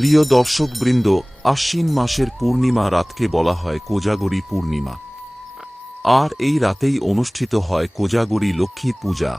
প্রিয় দর্শকবৃন্দ আশ্বিন মাসের পূর্ণিমা রাতকে বলা হয় কোজাগরী পূর্ণিমা। আর এই রাতেই অনুষ্ঠিত হয় কোজাগরী লক্ষ্মী পূজা,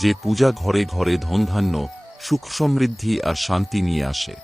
যে পূজা ঘরে ঘরে ধনধান্য, সুখ সমৃদ্ধি আর শান্তি নিয়ে আসে।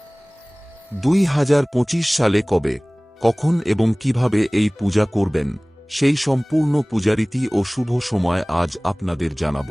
দুই হাজার পঁচিশ সালে কবে, কখন এবং কীভাবে এই পূজা করবেন, সেই সম্পূর্ণ পূজারীতি ও শুভ সময় আজ আপনাদের জানাব।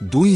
দুই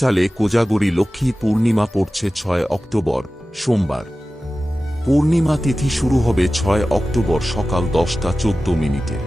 সালে কোজাগরী লক্ষ্মী পূর্ণিমা পড়ছে ছয় অক্টোবর। সোমবার। পূর্ণিমা তিথি শুরু হবে ছয় অক্টোবর সকাল দশটা চোদ্দ মিনিটে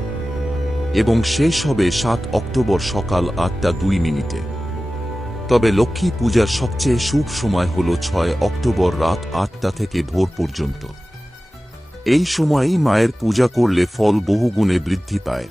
এবং শেষ হবে সাত অক্টোবর সকাল আটটা দুই মিনিটে। তবে লক্ষ্মী পূজার সবচেয়ে শুভ সময় হল ছয় অক্টোবর রাত আটটা থেকে ভোর পর্যন্ত। এই সময়েই মায়ের পূজা করলে ফল বহুগুণে বৃদ্ধি পায়।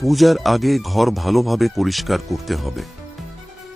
পূজার আগে ঘর ভালোভাবে পরিষ্কার করতে হবে।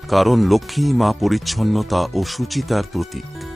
কারণ লক্ষ্মী মা পরিচ্ছন্নতা ও সুচিতার প্রতীক।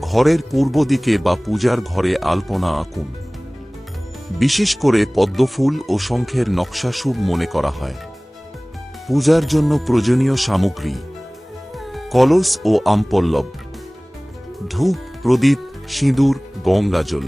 ঘরের পূর্ব দিকে বা পূজার ঘরে আলপনা আঁকুন। বিশেষ করে পদ্মফুল ও শঙ্খের নকশা শুভ মনে করা হয়। পূজার জন্য প্রয়োজনীয় সামগ্রী, কলস ও আমপল্লব, ধূপ, প্রদীপ, সিঁদুর গঙ্গাজল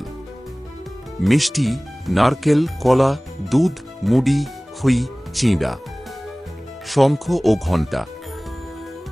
মিষ্টি, নারকেল, কলা, দুধ, মুড়ি, খই, চিঁড়া, শঙ্খ ও ঘণ্টা।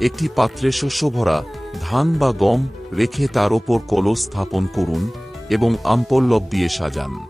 একটি পাত্রে শস্য ভরা ধান বা গম রেখে তার ওপর কলস স্থাপন করুন এবং আমপল্লব দিয়ে সাজান।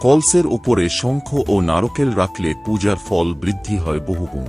কলসের উপরে শঙ্খ ও নারকেল রাখলে পূজার ফল বৃদ্ধি হয় বহুগুণ।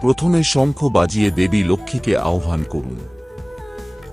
প্রথমে শঙ্খ বাজিয়ে দেবী লক্ষ্মীকে আহ্বান করুন।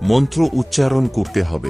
মন্ত্র উচ্চারণ করতে হবে।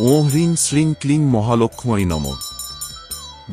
ও হ্রিং শ্রিং ক্লিং মহালক্ষ্মী নম।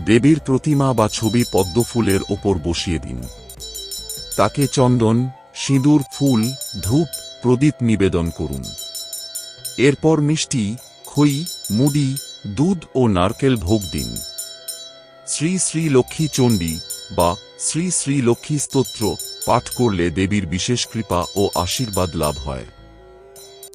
দেবীর প্রতিমা বা ছবি পদ্মফুলের ওপর বসিয়ে দিন। তাকে চন্দন সিঁদুর, ফুল, ধূপ, প্রদীপ নিবেদন করুন। এরপর মিষ্টি, খই, মুড়ি, দুধ ও নারকেল ভোগ দিন। শ্রী শ্রী লক্ষ্মী চণ্ডী বা শ্রী শ্রী লক্ষ্মী স্তোত্র পাঠ করলে দেবীর বিশেষ কৃপা ও আশীর্বাদ লাভ হয়।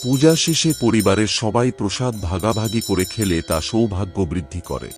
পূজা শেষে পরিবারের সবাই প্রসাদ ভাগাভাগি করে খেলে তা সৌভাগ্য বৃদ্ধি করে।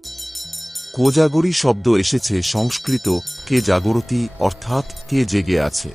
কোজাগরী শব্দ এসেছে সংস্কৃত কে জাগরতি অর্থাৎ কে জেগে আছে।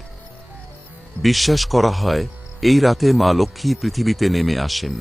বিশ্বাস করা হয়, এই রাতে মা লক্ষ্মী পৃথিবীতে নেমে আসেন।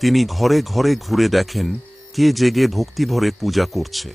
তিনি ঘরে ঘরে ঘুরে দেখেন, কে জেগে ভক্তিভরে পূজা করছে।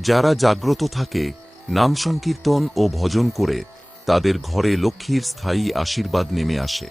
যারা জাগ্রত থাকে, নাম সংকীর্তন ও ভজন করে, তাদের ঘরে লক্ষ্মীর স্থায়ী আশীর্বাদ নেমে আসে।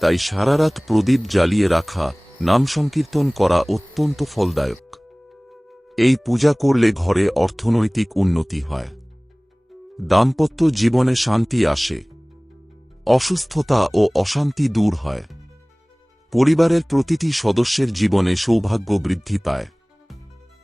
তাই সারারাত প্রদীপ জ্বালিয়ে রাখা, নাম সংকীর্তন করা অত্যন্ত ফলদায়ক। এই পূজা করলে ঘরে অর্থনৈতিক উন্নতি হয়। দাম্পত্য জীবনে শান্তি আসে। অসুস্থতা ও অশান্তি দূর হয়। পরিবারের প্রতিটি সদস্যের জীবনে সৌভাগ্য বৃদ্ধি পায়।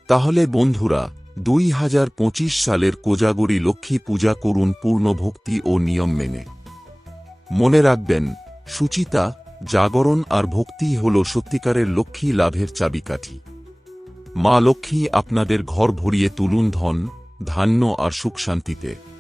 তাহলে বন্ধুরা, দুই হাজার পঁচিশ সালের কোজাগরী লক্ষ্মী পূজা করুন পূর্ণ ভক্তি ও নিয়ম মেনে। মনে রাখবেন, সুচিতা, জাগরণ আর ভক্তি হল সত্যিকারের লক্ষ্মী লাভের চাবিকাঠি। মা লক্ষ্মী আপনাদের ঘর ভরিয়ে তুলুন ধন, ধান্য আর সুখ শান্তিতে।